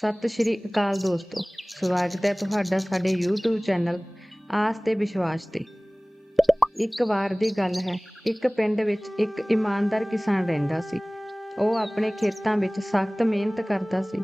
ਸਤਿ ਸ਼੍ਰੀ ਅਕਾਲ ਦੋਸਤੋ, ਸਵਾਗਤ ਹੈ ਤੁਹਾਡਾ ਸਾਡੇ YouTube ਚੈਨਲ ਆਸ ਤੇ ਵਿਸ਼ਵਾਸ ਤੇ। ਇੱਕ ਵਾਰ ਦੀ ਗੱਲ ਹੈ, ਇੱਕ ਪਿੰਡ ਵਿੱਚ ਇੱਕ ਇਮਾਨਦਾਰ ਕਿਸਾਨ ਰਹਿੰਦਾ ਸੀ। ਉਹ ਆਪਣੇ ਖੇਤਾਂ ਵਿੱਚ ਸਖਤ ਮਿਹਨਤ ਕਰਦਾ ਸੀ,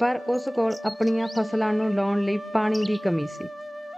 ਪਰ ਉਸ ਕੋਲ ਆਪਣੀਆਂ ਫਸਲਾਂ ਨੂੰ ਲਾਉਣ ਲਈ ਪਾਣੀ ਦੀ ਕਮੀ ਸੀ।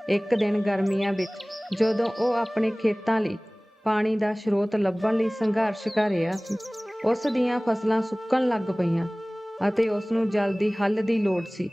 ਇੱਕ ਦਿਨ ਗਰਮੀਆਂ ਵਿੱਚ ਜਦੋਂ ਉਹ ਆਪਣੇ ਖੇਤਾਂ ਲਈ ਪਾਣੀ ਦਾ ਸਰੋਤ ਲੱਭਣ ਲਈ ਸੰਘਰਸ਼ ਕਰ ਰਿਹਾ ਸੀ, ਉਸ ਦੀਆਂ ਫਸਲਾਂ ਸੁੱਕਣ ਲੱਗ ਪਈਆਂ। ਅਤੇ ਉਸ ਨੂੰ ਜਲਦੀ ਹੱਲ ਦੀ ਲੋੜ ਸੀ।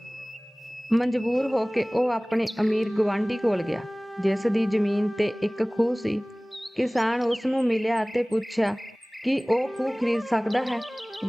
ਮਜਬੂਰ ਹੋ ਕੇ ਉਹ ਆਪਣੇ ਅਮੀਰ ਗਵਾਂਢੀ ਕੋਲ ਗਿਆ, ਜਿਸ ਦੀ ਜ਼ਮੀਨ ਤੇ ਇੱਕ ਖੂਹ ਸੀ। ਕਿਸਾਨ ਉਸ ਨੂੰ ਮਿਲਿਆ ਅਤੇ ਪੁੱਛਿਆ ਕਿ ਉਹ ਖੂਹ ਖਰੀਦ ਸਕਦਾ ਹੈ?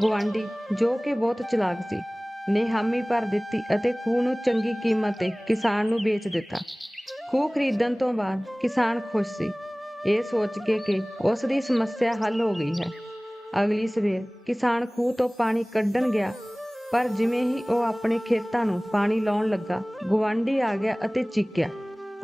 ਗਵਾਂਢੀ ਜੋ ਕਿ ਬਹੁਤ ਚਲਾਕ ਸੀ, ਨੇ ਹਾਮੀ ਭਰ ਦਿੱਤੀ ਅਤੇ ਖੂਹ ਨੂੰ ਚੰਗੀ ਕੀਮਤ ਤੇ ਕਿਸਾਨ ਨੂੰ ਵੇਚ ਦਿੱਤਾ। ਖੂਹ ਖਰੀਦਣ ਤੋਂ ਬਾਅਦ ਕਿਸਾਨ ਖੁਸ਼ ਸੀ। ਇਹ ਸੋਚ ਕੇ ਕਿ ਉਸ ਦੀ ਸਮੱਸਿਆ ਹੱਲ ਹੋ ਗਈ ਹੈ। ਅਗਲੀ ਸਵੇਰ ਕਿਸਾਨ ਖੂਹ ਤੋਂ ਪਾਣੀ ਕੱਢਣ ਗਿਆ ਪਰ ਜਿਵੇਂ ਹੀ ਉਹ ਆਪਣੇ ਖੇਤਾਂ ਨੂੰ ਪਾਣੀ ਲਾਉਣ ਲੱਗਾ ਗਵਾਂਢੀ ਆ ਗਿਆ ਅਤੇ ਚੀਕਿਆ,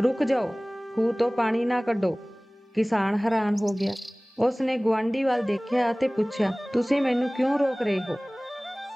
ਰੁਕ ਜਾਓ, ਖੂਹ ਤੋਂ ਪਾਣੀ ਨਾ ਕੱਢੋ। ਕਿਸਾਨ ਹੈਰਾਨ ਹੋ ਗਿਆ। ਉਸ ਨੇ ਗਵਾਂਢੀ ਵੱਲ ਦੇਖਿਆ ਅਤੇ ਪੁੱਛਿਆ, ਤੁਸੀਂ ਮੈਨੂੰ ਕਿਉਂ ਰੋਕ ਰਹੇ ਹੋ?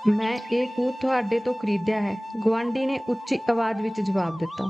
ਮੈਂ ਇਹ ਖੂਹ ਤੁਹਾਡੇ ਤੋਂ ਖਰੀਦਿਆ ਹੈ। ਗਵਾਂਢੀ ਨੇ ਉੱਚੀ ਆਵਾਜ਼ ਵਿੱਚ ਜਵਾਬ ਦਿੱਤਾ,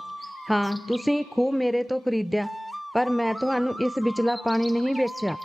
ਹਾਂ, ਤੁਸੀਂ ਖੂਹ ਮੇਰੇ ਤੋਂ ਖਰੀਦਿਆ, ਪਰ ਮੈਂ ਤੁਹਾਨੂੰ ਇਸ ਵਿਚਲਾ ਪਾਣੀ ਨਹੀਂ ਵੇਚਿਆ।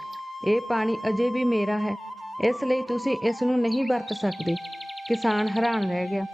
ਇਹ ਪਾਣੀ ਅਜੇ ਵੀ ਮੇਰਾ ਹੈ, ਇਸ ਲਈ ਤੁਸੀਂ ਇਸ ਨੂੰ ਨਹੀਂ ਵਰਤ ਸਕਦੇ। ਕਿਸਾਨ ਹੈਰਾਨ ਰਹਿ ਗਿਆ।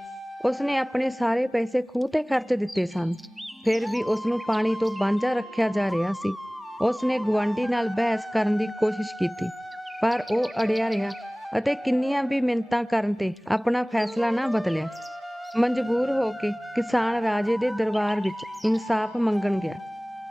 ਉਸਨੇ ਆਪਣੇ ਸਾਰੇ ਪੈਸੇ ਖੂਹ ਤੇ ਖਰਚ ਦਿੱਤੇ ਸਨ। ਫਿਰ ਵੀ ਉਸ ਨੂੰ ਪਾਣੀ ਤੋਂ ਬਾਂਝਾ ਰੱਖਿਆ ਜਾ ਰਿਹਾ ਸੀ। ਉਸਨੇ ਗਵਾਂਢੀ ਨਾਲ ਬਹਿਸ ਕਰਨ ਦੀ ਕੋਸ਼ਿਸ਼ ਕੀਤੀ, ਪਰ ਉਹ ਅੜਿਆ ਰਿਹਾ ਅਤੇ ਕਿੰਨੀਆਂ ਵੀ ਮਿੰਨਤਾਂ ਕਰਨ ਤੇ ਆਪਣਾ ਫੈਸਲਾ ਨਾ ਬਦਲਿਆ। ਮਜਬੂਰ ਹੋ ਕੇ ਕਿਸਾਨ ਰਾਜੇ ਦੇ ਦਰਬਾਰ ਵਿੱਚ ਇਨਸਾਫ ਮੰਗਣ ਗਿਆ।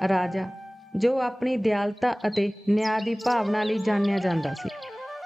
ਰਾਜਾ, ਜੋ ਆਪਣੀ ਦਿਆਲਤਾ ਅਤੇ ਨਿਆਂ ਦੀ ਭਾਵਨਾ ਲਈ ਜਾਣਿਆ ਜਾਂਦਾ ਸੀ,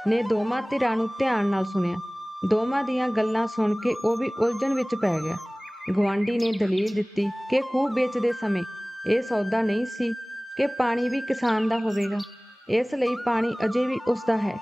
ਨੇ ਦੋਵਾਂ ਧਿਰਾਂ ਨੂੰ ਧਿਆਨ ਨਾਲ ਸੁਣਿਆ। ਦੋਵਾਂ ਦੀਆਂ ਗੱਲਾਂ ਸੁਣ ਕੇ ਉਹ ਵੀ ਉਲਝਣ ਵਿੱਚ ਪੈ ਗਿਆ। ਗਵਾਂਢੀ ਨੇ ਦਲੀਲ ਦਿੱਤੀ ਕਿ ਖੂਹ ਵੇਚਦੇ ਸਮੇਂ ਇਹ ਸੌਦਾ ਨਹੀਂ ਸੀ ਕਿ ਪਾਣੀ ਵੀ ਕਿਸਾਨ ਦਾ ਹੋਵੇਗਾ। ਇਸ ਲਈ ਪਾਣੀ ਅਜੇ ਵੀ ਉਸ ਦਾ ਹੈ।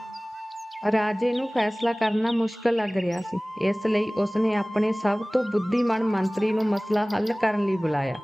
ਰਾਜੇ ਨੂੰ ਫੈਸਲਾ ਕਰਨਾ ਮੁਸ਼ਕਲ ਲੱਗ ਰਿਹਾ ਸੀ। ਇਸ ਲਈ ਉਸਨੇ ਆਪਣੇ ਸਭ ਤੋਂ ਬੁੱਧੀਮਾਨ ਮੰਤਰੀ ਨੂੰ ਮਸਲਾ ਹੱਲ ਕਰਨ ਲਈ ਬੁਲਾਇਆ।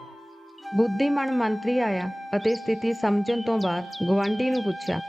ਬੁੱਧੀਮਾਨ ਮੰਤਰੀ ਆਇਆ ਅਤੇ ਸਥਿਤੀ ਸਮਝਣ ਤੋਂ ਬਾਅਦ ਗਵਾਂਢੀ ਨੂੰ ਪੁੱਛਿਆ,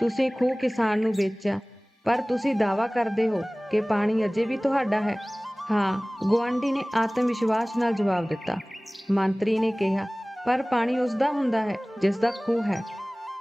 ਤੁਸੀਂ ਖੂਹ ਕਿਸਾਨ ਨੂੰ ਵੇਚਿਆ, ਪਰ ਤੁਸੀਂ ਦਾਅਵਾ ਕਰਦੇ ਹੋ ਕਿ ਪਾਣੀ ਅਜੇ ਵੀ ਤੁਹਾਡਾ ਹੈ। ਹਾਂ ਗਵਾਂਢੀ ਨੇ ਆਤਮ ਵਿਸ਼ਵਾਸ ਨਾਲ ਜਵਾਬ ਦਿੱਤਾ। ਮੰਤਰੀ ਨੇ ਕਿਹਾ, ਪਰ ਪਾਣੀ ਉਸ ਦਾ ਹੁੰਦਾ ਹੈ ਜਿਸ ਦਾ ਖੂਹ ਹੈ।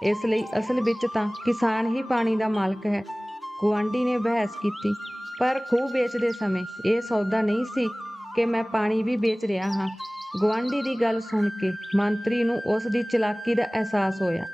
ਇਸ ਲਈ ਅਸਲ ਵਿੱਚ ਤਾਂ ਕਿਸਾਨ ਹੀ ਪਾਣੀ ਦਾ ਮਾਲਕ ਹੈ। ਗੁਆਂਢੀ ਨੇ ਬਹਿਸ ਕੀਤੀ, ਪਰ ਖੂਹ ਵੇਚਦੇ ਸਮੇਂ ਇਹ ਸੌਦਾ ਨਹੀਂ ਸੀ ਕਿ ਮੈਂ ਪਾਣੀ ਵੀ ਵੇਚ ਰਿਹਾ ਹਾਂ। ਗੁਆਂਢੀ ਦੀ ਗੱਲ ਸੁਣ ਕੇ ਮੰਤਰੀ ਨੂੰ ਉਸ ਦੀ ਚਲਾਕੀ ਦਾ ਅਹਿਸਾਸ ਹੋਇਆ।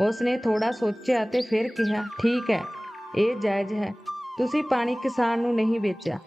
ਉਸ ਨੇ ਥੋੜਾ ਸੋਚਿਆ ਤੇ ਫਿਰ ਕਿਹਾ, ਠੀਕ ਹੈ, ਇਹ ਜਾਇਜ਼ ਹੈ। ਤੁਸੀਂ ਪਾਣੀ ਕਿਸਾਨ ਨੂੰ ਨਹੀਂ ਵੇਚਿਆ।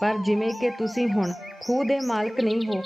ਪਰ ਜਿਵੇਂ ਕਿ ਤੁਸੀਂ ਹੁਣ ਖੂਹ ਦੇ ਮਾਲਕ ਨਹੀਂ ਹੋ,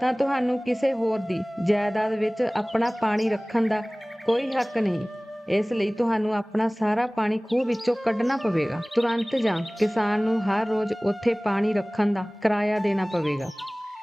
ਤਾਂ ਤੁਹਾਨੂੰ ਕਿਸੇ ਹੋਰ ਦੀ ਜਾਇਦਾਦ ਵਿੱਚ ਆਪਣਾ ਪਾਣੀ ਰੱਖਣ ਦਾ ਕੋਈ ਹੱਕ ਨਹੀਂ। ਇਸ ਲਈ ਤੁਹਾਨੂੰ ਆਪਣਾ ਸਾਰਾ ਪਾਣੀ ਖੂਹ ਵਿੱਚੋਂ ਕੱਢਣਾ ਪਵੇਗਾ। ਤੁਰੰਤ ਜਾਂ ਕਿਸਾਨ ਨੂੰ ਹਰ ਰੋਜ਼ ਉੱਥੇ ਪਾਣੀ ਰੱਖਣ ਦਾ ਕਿਰਾਇਆ ਦੇਣਾ ਪਵੇਗਾ।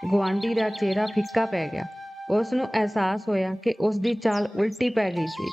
ਗੁਆਂਢੀ ਦਾ ਚਿਹਰਾ ਫਿੱਕਾ ਪੈ ਗਿਆ। ਉਸ ਨੂੰ ਅਹਿਸਾਸ ਹੋਇਆ ਕਿ ਉਸ ਦੀ ਚਾਲ ਉਲਟੀ ਪੈ ਗਈ ਸੀ।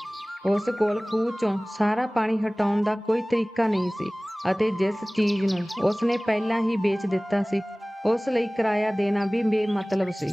ਉਸ ਕੋਲ ਖੂਹ ਚੋਂ ਸਾਰਾ ਪਾਣੀ ਹਟਾਉਣ ਦਾ ਕੋਈ ਤਰੀਕਾ ਨਹੀਂ ਸੀ। ਅਤੇ ਜਿਸ ਚੀਜ਼ ਨੂੰ ਉਸਨੇ ਪਹਿਲਾਂ ਹੀ ਵੇਚ ਦਿੱਤਾ ਸੀ, ਉਸ ਲਈ ਕਿਰਾਇਆ ਦੇਣਾ ਵੀ ਬੇਮਤਲਬ ਸੀ।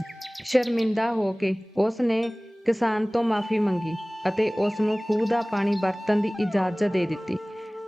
ਸ਼ਰਮਿੰਦਾ ਹੋ ਕੇ ਉਸਨੇ ਕਿਸਾਨ ਤੋਂ ਮਾਫੀ ਮੰਗੀ ਅਤੇ ਉਸ ਨੂੰ ਖੂਹ ਦਾ ਪਾਣੀ ਵਰਤਣ ਦੀ ਇਜਾਜ਼ਤ ਦੇ ਦਿੱਤੀ।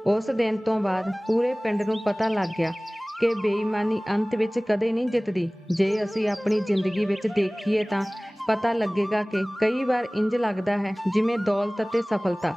ਉਸ ਦਿਨ ਤੋਂ ਬਾਅਦ ਪੂਰੇ ਪਿੰਡ ਨੂੰ ਪਤਾ ਲੱਗ ਗਿਆ ਕਿ ਬੇਈਮਾਨੀ ਅੰਤ ਵਿੱਚ ਕਦੇ ਨਹੀਂ ਜਿੱਤਦੀ। ਜੇ ਅਸੀਂ ਆਪਣੀ ਜ਼ਿੰਦਗੀ ਵਿੱਚ ਦੇਖੀਏ ਤਾਂ ਪਤਾ ਲੱਗੇਗਾ ਕਿ ਕਈ ਵਾਰ ਇੰਜ ਲੱਗਦਾ ਹੈ ਜਿਵੇਂ ਦੌਲਤ ਅਤੇ ਸਫਲਤਾ,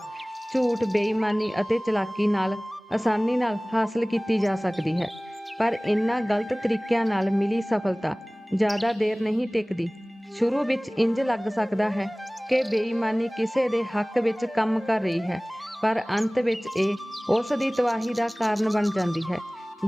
ਝੂਠ, ਬੇਈਮਾਨੀ ਅਤੇ ਚਲਾਕੀ ਨਾਲ ਆਸਾਨੀ ਨਾਲ ਹਾਸਲ ਕੀਤੀ ਜਾ ਸਕਦੀ ਹੈ। ਪਰ ਇਨ੍ਹਾਂ ਗਲਤ ਤਰੀਕਿਆਂ ਨਾਲ ਮਿਲੀ ਸਫਲਤਾ ਜ਼ਿਆਦਾ ਦੇਰ ਨਹੀਂ ਟਿਕਦੀ। ਸ਼ੁਰੂ ਵਿੱਚ ਇੰਜ ਲੱਗ ਸਕਦਾ ਹੈ ਕਿ ਬੇਈਮਾਨੀ ਕਿਸੇ ਦੇ ਹੱਕ ਵਿੱਚ ਕੰਮ ਕਰ ਰਹੀ ਹੈ, ਪਰ ਅੰਤ ਵਿੱਚ ਇਹ ਉਸ ਦੀ ਤਬਾਹੀ ਦਾ ਕਾਰਨ ਬਣ ਜਾਂਦੀ ਹੈ।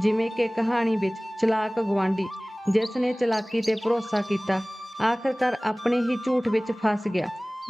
ਜਿਵੇਂ ਕਿ ਕਹਾਣੀ ਵਿੱਚ ਚਲਾਕ ਗਵਾਂਢੀ ਜਿਸ ਨੇ ਚਲਾਕੀ ਤੇ ਭਰੋਸਾ ਕੀਤਾ, ਆਖਰਕਾਰ ਆਪਣੇ ਹੀ ਝੂਠ ਵਿੱਚ ਫਸ ਗਿਆ।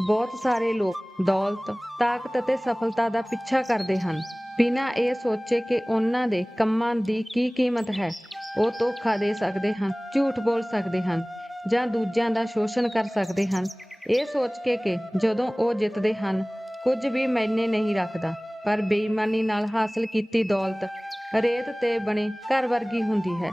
ਬਹੁਤ ਸਾਰੇ ਲੋਕ ਦੌਲਤ, ਤਾਕਤ ਅਤੇ ਸਫਲਤਾ ਦਾ ਪਿੱਛਾ ਕਰਦੇ ਹਨ। ਬਿਨਾਂ ਇਹ ਸੋਚੇ ਕਿ ਉਹਨਾਂ ਦੇ ਕੰਮਾਂ ਦੀ ਕੀ ਕੀਮਤ ਹੈ, ਉਹ ਧੋਖਾ ਦੇ ਸਕਦੇ ਹਨ, ਝੂਠ ਬੋਲ ਸਕਦੇ ਹਨ ਜਾਂ ਦੂਜਿਆਂ ਦਾ ਸ਼ੋਸ਼ਣ ਕਰ ਸਕਦੇ ਹਨ। ਇਹ ਸੋਚ ਕੇ ਕਿ ਜਦੋਂ ਉਹ ਜਿੱਤਦੇ ਹਨ, ਕੁਝ ਵੀ ਮੈਨੇ ਨਹੀਂ ਰੱਖਦਾ, ਪਰ ਬੇਈਮਾਨੀ ਨਾਲ ਹਾਸਲ ਕੀਤੀ ਦੌਲਤ ਰੇਤ ਤੇ ਬਣੇ ਘਰ ਵਰਗੀ ਹੁੰਦੀ ਹੈ।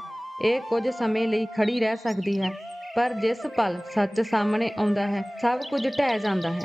ਇਹ ਕੁਝ ਸਮੇਂ ਲਈ ਖੜੀ ਰਹਿ ਸਕਦੀ ਹੈ, ਪਰ ਜਿਸ ਪਲ ਸੱਚ ਸਾਹਮਣੇ ਆਉਂਦਾ ਹੈ, ਸਭ ਕੁਝ ਢਹਿ ਜਾਂਦਾ ਹੈ।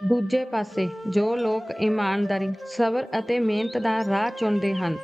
ਦੂਜੇ ਪਾਸੇ ਜੋ ਲੋਕ ਇਮਾਨਦਾਰੀ, ਸਬਰ ਅਤੇ ਮਿਹਨਤ ਦਾ ਰਾਹ ਚੁਣਦੇ ਹਨ,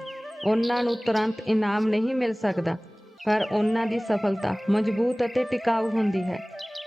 ਉਹਨਾਂ ਨੂੰ ਤੁਰੰਤ ਇਨਾਮ ਨਹੀਂ ਮਿਲ ਸਕਦਾ, ਪਰ ਉਹਨਾਂ ਦੀ ਸਫਲਤਾ ਮਜ਼ਬੂਤ ਅਤੇ ਟਿਕਾਊ ਹੁੰਦੀ ਹੈ।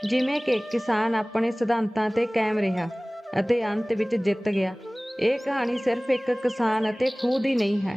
ਜਿਵੇਂ ਕਿ ਕਿਸਾਨ ਆਪਣੇ ਸਿਧਾਂਤਾਂ ਤੇ ਕਾਇਮ ਰਿਹਾ ਅਤੇ ਅੰਤ ਵਿੱਚ ਜਿੱਤ ਗਿਆ। ਇਹ ਕਹਾਣੀ ਸਿਰਫ ਇੱਕ ਕਿਸਾਨ ਅਤੇ ਖੂਹ ਦੀ ਨਹੀਂ ਹੈ,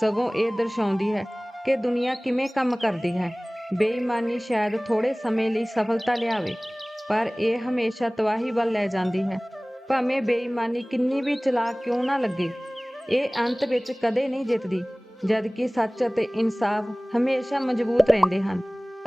ਸਗੋਂ ਇਹ ਦਰਸਾਉਂਦੀ ਹੈ ਕਿ ਦੁਨੀਆ ਕਿਵੇਂ ਕੰਮ ਕਰਦੀ ਹੈ। ਬੇਈਮਾਨੀ ਸ਼ਾਇਦ ਥੋੜ੍ਹੇ ਸਮੇਂ ਲਈ ਸਫਲਤਾ ਲਿਆਵੇ। ਪਰ ਇਹ ਹਮੇਸ਼ਾ ਤਬਾਹੀ ਵੱਲ ਲੈ ਜਾਂਦੀ ਹੈ। ਭਾਵੇਂ ਬੇਈਮਾਨੀ ਕਿੰਨੀ ਵੀ ਚਲਾਕ ਕਿਉਂ ਨਾ ਲੱਗੇ, ਇਹ ਅੰਤ ਵਿੱਚ ਕਦੇ ਨਹੀਂ ਜਿੱਤਦੀ, ਜਦਕਿ ਸੱਚ ਅਤੇ ਇਨਸਾਫ ਹਮੇਸ਼ਾ ਮਜ਼ਬੂਤ ਰਹਿੰਦੇ ਹਨ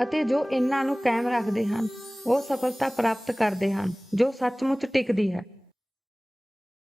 ਅਤੇ ਜੋ ਇਹਨਾਂ ਨੂੰ ਕਾਇਮ ਰੱਖਦੇ ਹਨ, ਉਹ ਸਫਲਤਾ ਪ੍ਰਾਪਤ ਕਰਦੇ ਹਨ, ਜੋ ਸੱਚਮੁੱਚ ਟਿਕਦੀ ਹੈ।